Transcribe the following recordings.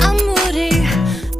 I'm moody,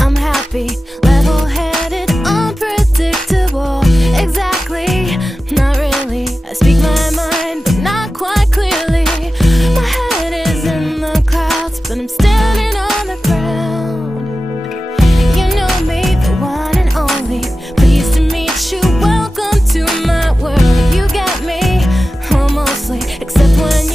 I'm happy, level headed, unpredictable. Exactly, not really. I speak my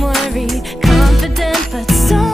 Worried, confident but so